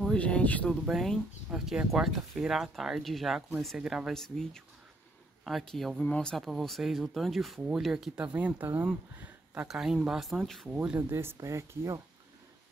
Oi gente, tudo bem? Aqui é quarta-feira à tarde já, comecei a gravar esse vídeo. Aqui, eu vim mostrar pra vocês o tanto de folha, aqui tá ventando, tá caindo bastante folha desse pé aqui, ó.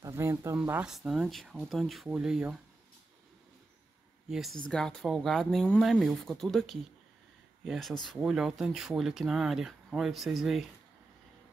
Tá ventando bastante, olha o tanto de folha aí, ó. E esses gatos folgados, nenhum não é meu, fica tudo aqui. E essas folhas, olha o tanto de folha aqui na área. Olha pra vocês verem.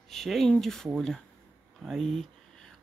Cheinho de folha. Aí,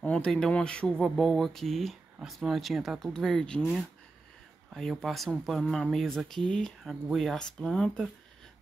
ontem deu uma chuva boa aqui. As plantinhas tá tudo verdinha. Aí eu passei um pano na mesa aqui, aguei as plantas,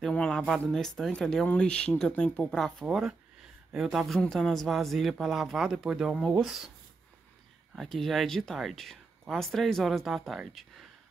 dei uma lavada nesse tanque, ali é um lixinho que eu tenho que pôr pra fora. Aí eu tava juntando as vasilhas pra lavar depois do almoço. Aqui já é de tarde, quase três horas da tarde.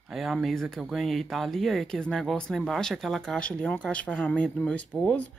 Aí a mesa que eu ganhei tá ali, aí aqueles negócios lá embaixo, aquela caixa ali é uma caixa de ferramenta do meu esposo.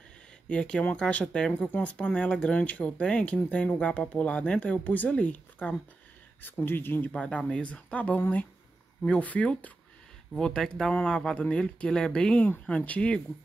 E aqui é uma caixa térmica com as panelas grandes que eu tenho, que não tem lugar pra pôr lá dentro, aí eu pus ali, ficar escondidinho debaixo da mesa. Tá bom, né? Meu filtro, vou ter que dar uma lavada nele, porque ele é bem antigo.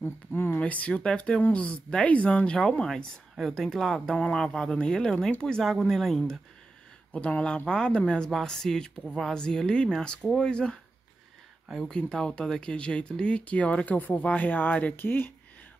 Um, um, esse filtro deve ter uns 10 anos já ou mais. Aí eu tenho que lá, dar uma lavada nele, eu nem pus água nele ainda. Vou dar uma lavada, minhas bacias de pôr vazia ali, minhas coisas. Aí o quintal tá daquele jeito ali, que a hora que eu for varrer a área aqui,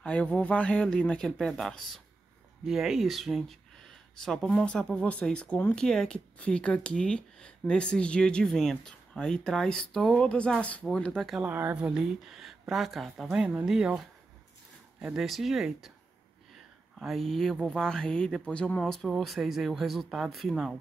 aí eu vou varrer ali naquele pedaço. E é isso, gente. Só para mostrar para vocês como que é que fica aqui nesses dias de vento. Aí traz todas as folhas daquela árvore ali pra cá, tá vendo ali, ó? É desse jeito. Aí eu vou varrer e depois eu mostro pra vocês aí o resultado final.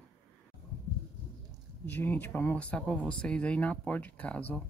Gente, pra mostrar pra vocês aí na porta de casa, ó.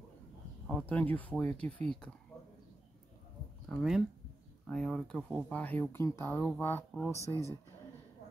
Olha o tanto de folha que fica. Tá vendo? Aí a hora que eu for varrer o quintal, eu varro pra vocês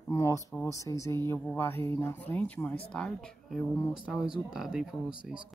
aí mostro pra vocês aí, eu vou varrer aí na frente mais tarde. Eu vou mostrar o resultado aí pra vocês.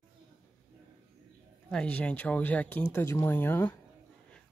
Aí, gente, ó, hoje é quinta de manhã.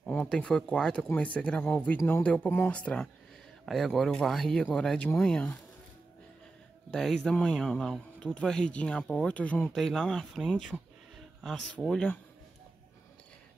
Ontem foi quarta, comecei a gravar o vídeo, não deu pra mostrar. Aí agora eu varri, agora é de manhã. 10 da manhã ó. Tudo varridinho a porta, eu juntei lá na frente as folhas.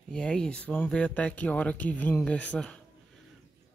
E é isso, vamos ver até que hora que vinga essa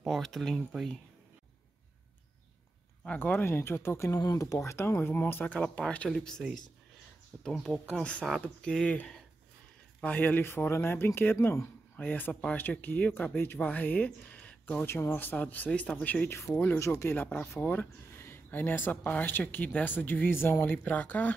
porta limpa aí. Agora, gente, eu tô aqui no rumo do portão e vou mostrar aquela parte ali pra vocês. Eu tô um pouco cansado porque varrer ali fora não é brinquedo, não. Aí essa parte aqui eu acabei de varrer, igual eu tinha mostrado pra vocês, tava cheio de folha, eu joguei lá pra fora. Aí nessa parte aqui, dessa divisão ali pra cá,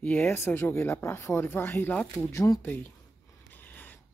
e essa eu joguei lá pra fora e varri lá tudo, juntei.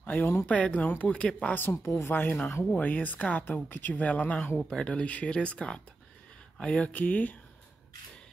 Aí eu não pego não, porque passa um povo varrer na rua e escata o que tiver lá na rua, perto da lixeira, escata. Aí aqui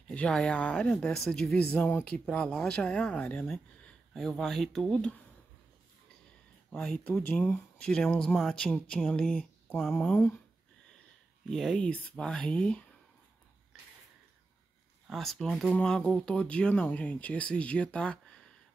já é a área, dessa divisão aqui pra lá já é a área, né? Aí eu varri tudo. Varri tudinho. Tirei uns matinhos tinha ali com a mão. E é isso, varri. As plantas eu não agou todo dia não, gente. Esses dias tá...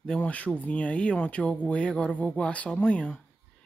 Deu uma chuvinha aí, ontem eu aguei, agora eu vou aguar só amanhã.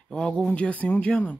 Eu aguo um dia sim, um dia não.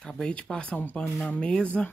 Acabei de passar um pano na mesa.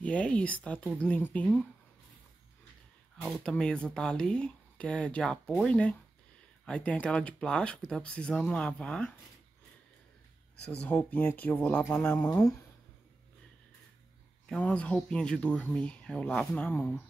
E é isso, tá tudo limpinho. A outra mesa tá ali, que é de apoio, né? Aí tem aquela de plástico que tá precisando lavar. Essas roupinhas aqui eu vou lavar na mão. Que é umas roupinhas de dormir, eu lavo na mão.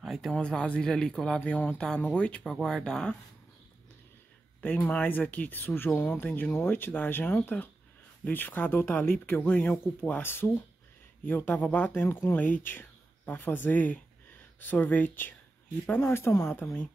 Aí tem umas vasilhas ali que eu lavei ontem à noite pra guardar. Tem mais aqui que sujou ontem de noite da janta. O liquidificador tá ali porque eu ganhei o cupuaçu. E eu tava batendo com leite pra fazer sorvete. E pra nós tomar também.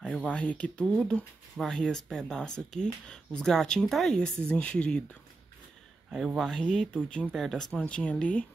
Aí eu varri aqui tudo, varri esse pedaço aqui. Os gatinhos tá aí, esses enxeridos. Aí eu varri tudinho perto das plantinhas ali.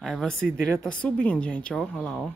Aí a vacideira tá subindo, gente, ó. Olha lá, ó.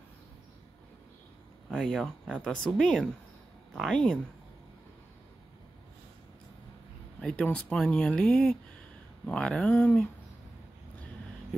Aí, ó. Ela tá subindo. Tá indo. Aí tem uns paninhos ali no arame.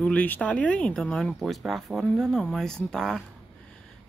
O lixo tá ali ainda, nós não pôs pra fora ainda não, mas não tá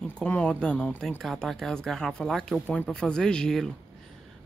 incomodando não. Tem que catar aquelas garrafas lá que eu ponho pra fazer gelo.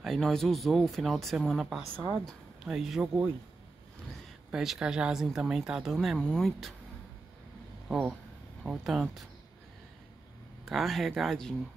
Aí nós usou o final de semana passado, aí jogou aí. O pé de cajazinho também tá dando, é muito. Ó, ó o tanto. Carregadinho.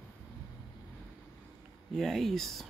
E é isso.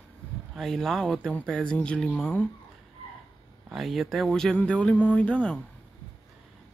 Aí lá, ó, tem um pezinho de limão. Aí até hoje ele não deu limão ainda não.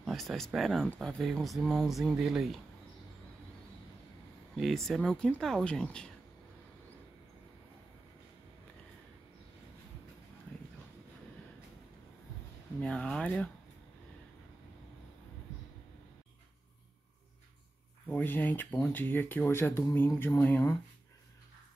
Nós tá esperando pra ver uns limãozinhos dele aí. Esse é meu quintal, gente. Minha área. Oi, gente, bom dia. Que hoje é domingo de manhã.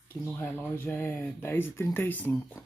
Que no relógio é 10h35.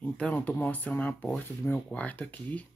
Então, eu tô mostrando a porta do meu quarto aqui.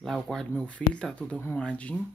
Lá é o quarto do meu filho, tá tudo arrumadinho.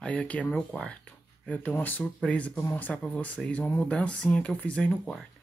Aí aqui é meu quarto. Eu tenho uma surpresa pra mostrar pra vocês. Uma mudancinha que eu fiz aí no quarto.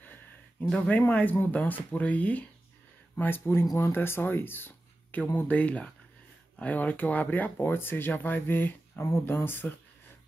Ainda vem mais mudança por aí. Mas por enquanto é só isso. Que eu mudei lá. Aí a hora que eu abrir a porta, você já vai ver a mudança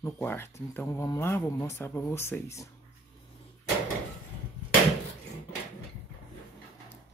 no quarto. Então vamos lá, vou mostrar para vocês.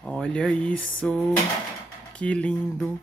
Olha isso, que lindo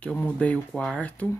que eu mudei o quarto.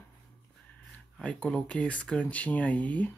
Aí coloquei esse cantinho aí.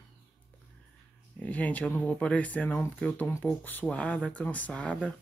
E, gente, eu não vou aparecer não, porque eu tô um pouco suada, cansada.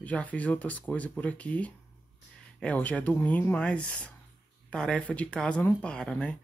Já fiz outras coisas por aqui. É, hoje é domingo, mas tarefa de casa não para, né?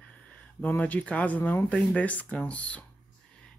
Dona de casa não tem descanso.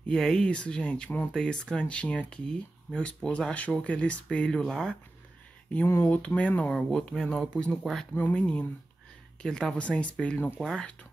E é isso, gente. Montei esse cantinho aqui. Meu esposo achou aquele espelho lá e um outro menor. O outro menor eu pus no quarto do meu menino. Que ele tava sem espelho no quarto.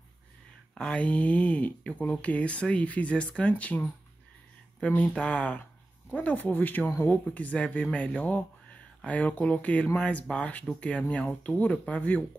Aí eu coloquei esse aí, fiz esse cantinho. Pra mim tá. Quando eu for vestir uma roupa, quiser ver melhor, aí eu coloquei ele mais baixo do que a minha altura para ver o,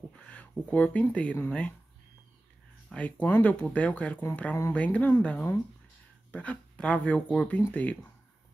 o corpo inteiro, né? Aí quando eu puder, eu quero comprar um bem grandão pra, pra ver o corpo inteiro.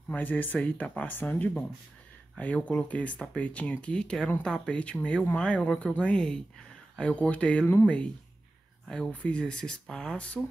Mas esse aí tá passando de bom. Aí eu coloquei esse tapetinho aqui, que era um tapete meu maior que eu ganhei. Aí eu cortei ele no meio. Aí eu fiz esse espaço,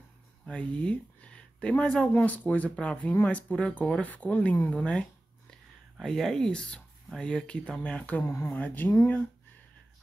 aí... Tem mais algumas coisas pra vir, mas por agora ficou lindo, né? Aí é isso. Aí aqui tá minha cama arrumadinha,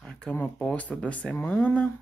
a cama posta da semana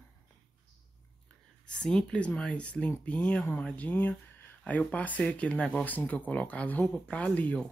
simples, mas limpinha, arrumadinha. Aí eu passei aquele negocinho que eu coloco as roupas pra ali, ó.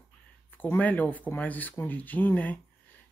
Ficou melhor, ficou mais escondidinho, né?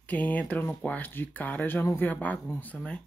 Quem entra no quarto de cara já não vê a bagunça, né?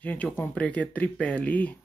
Gente, eu comprei aquele tripé ali.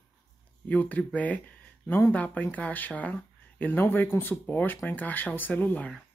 E o tripé não dá pra encaixar. Ele não veio com suporte pra encaixar o celular.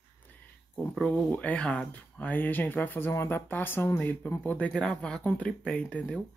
Comprou errado. Aí a gente vai fazer uma adaptação nele pra poder gravar com tripé, entendeu?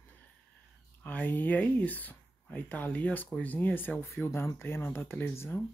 Aí é isso. Aí tá ali as coisinhas, esse é o fio da antena da televisão.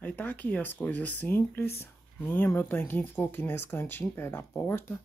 Aí tá aqui as coisas simples. Minha, meu tanquinho ficou aqui nesse cantinho, perto da porta.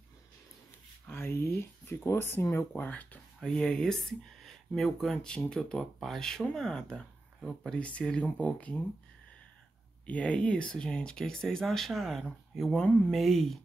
Aí ficou assim meu quarto. Aí é esse meu cantinho que eu tô apaixonada. Eu apareci ali um pouquinho. E é isso, gente. O que, que vocês acharam? Eu amei.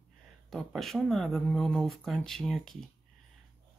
Tô apaixonada no meu novo cantinho aqui.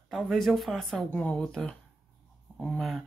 Talvez eu faça alguma outra, uma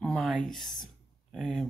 mais é,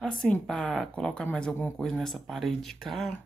assim para colocar mais alguma coisa nessa parede de cá.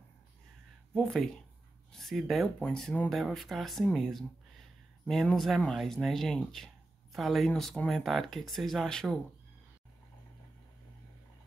Vou ver. Se der, eu ponho. Se não der, vai ficar assim mesmo. Menos é mais, né, gente? Fala aí nos comentários o que, que vocês acham.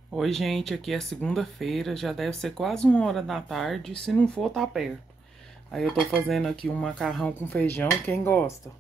Oi, gente. Aqui é segunda-feira. Já deve ser quase uma hora da tarde. Se não for, tá perto. Aí eu tô fazendo aqui um macarrão com feijão. Quem gosta?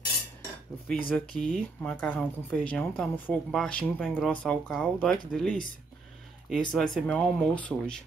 Eu fiz aqui macarrão com feijão, tá no fogo baixinho para engrossar o caldo. Olha que delícia. Esse vai ser meu almoço hoje.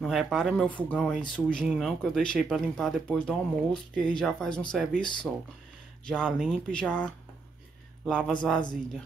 Não repara meu fogão aí sujinho não, que eu deixei para limpar depois do almoço, porque aí já faz um serviço só. Já limpa e já lava as vasilhas.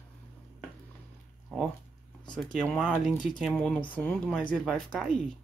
Ó, isso aqui é um alho que queimou no fundo, mas ele vai ficar aí.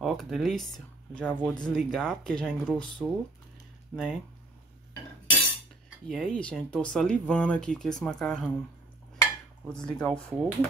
Ó, que delícia. Já vou desligar, porque já engrossou, né? E é isso, gente. Tô salivando aqui com esse macarrão. Vou desligar o fogo.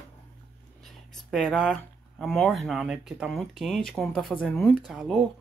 Esperar amornar, né? Porque tá muito quente. Como tá fazendo muito calor,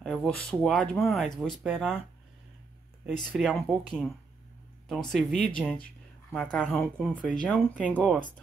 aí eu vou suar demais. Vou esperar esfriar um pouquinho. Então, servir, gente, macarrão com feijão. Quem gosta?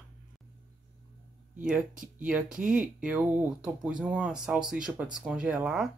E aqui, e aqui eu tô pus uma salsicha para descongelar.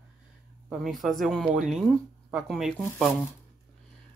para mim fazer um molinho para comer com pão.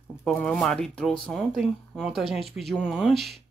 O pão meu marido trouxe ontem. Ontem a gente pediu um lanche.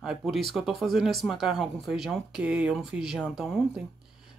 Aí por isso que eu tô fazendo esse macarrão com feijão, porque eu não fiz janta ontem.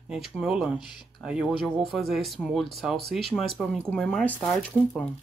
A gente comeu lanche. Aí hoje eu vou fazer esse molho de salsicha, mas para mim comer mais tarde com pão.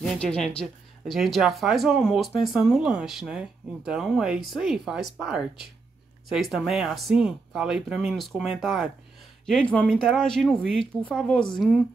Gente, a gente, a gente já faz o almoço pensando no lanche, né? Então é isso aí, faz parte. Vocês também é assim? Fala aí pra mim nos comentários. Gente, vamos interagir no vídeo, por favorzinho.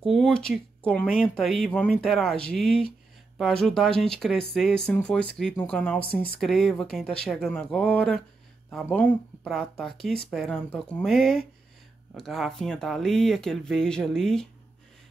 Curte, comenta aí, vamos interagir para ajudar a gente a crescer. Se não for inscrito no canal, se inscreva, quem tá chegando agora, tá bom? O prato tá aqui esperando para comer. A garrafinha tá ali, aquele veja ali.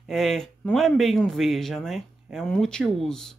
É, não é bem um veja, né? É um multiuso.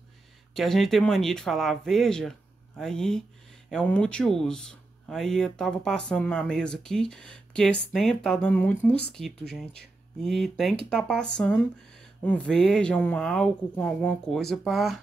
Que a gente tem mania de falar veja, aí é um multiuso. Aí eu tava passando na mesa aqui, porque esse tempo tá dando muito mosquito, gente. E tem que tá passando um veja, um álcool com alguma coisa para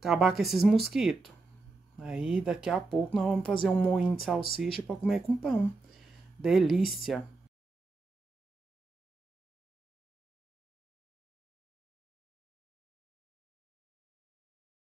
acabar com esses mosquitos. Aí daqui a pouco nós vamos fazer um moinho de salsicha para comer com pão. Delícia!